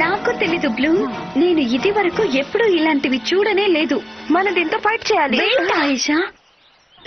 నాకు తెలీదు బ్లూ నేను ఇది వరకు ఎప్పుడు ఇలాంటివి చూడనే లేదు మనం దీంతో ఫైట్ చేయాలి ఆయిషా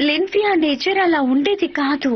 లిన్ఫియా నేచర్ అలా ఉండేది కాదు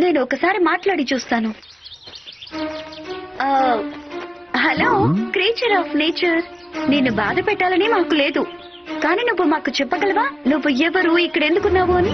నేను ఒకసారి మాట్లాడి చూస్తాను హలో క్రీచర్ ఆఫ్ నేచర్ నేను బాధ పెట్టాలని మాకు లేదు. కానీ నువ్వు మాకు చెప్పగలవా? నువ్వు ఎవరు? ఇక్కడ ఎందుకున్నావు అని?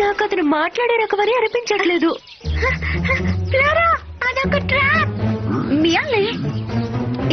నాకు అతను మాట్లాడే రకమని అనిపించట్లేదు.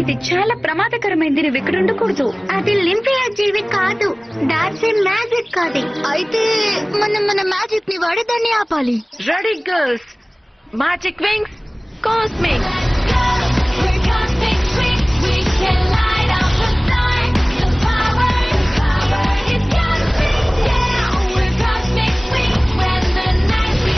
ఇది చాలా ప్రమాదకరమైంది నువ్వు ఇక్కడ ఉండకూడదు. అది లింపియా జీవి కాదు దాట్స్ మ్యాజిక్ కాదు. అయితే మనం మన మ్యాజిక్ని వాడి దాన్ని ఆపాలి. Ready girls magic wings cosmic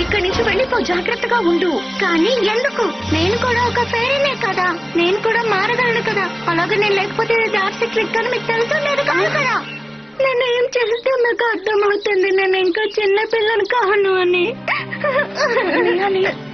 ఇక్కడి నుంచి వెళ్ళిపో జాగ్రత్తగా ఉండు. కానీ ఎందుకు? నేను కూడా ఒక ఫెయిరీనే కదా. నేను కూడా మారగలను కదా. అలాగే నేను లేకపోతే డార్సీ క్లిక్ అని మీకు తెలుసులేదు కాదు కదా. నేను ఏం చేస్తే నాకు అర్థమవుతుంది? నేను ఇంకా చిన్న పిల్లని కాను అని.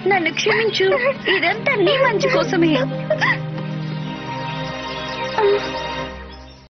నన్ను క్షమించు. ఇదంతా నీ మంచి కోసమే.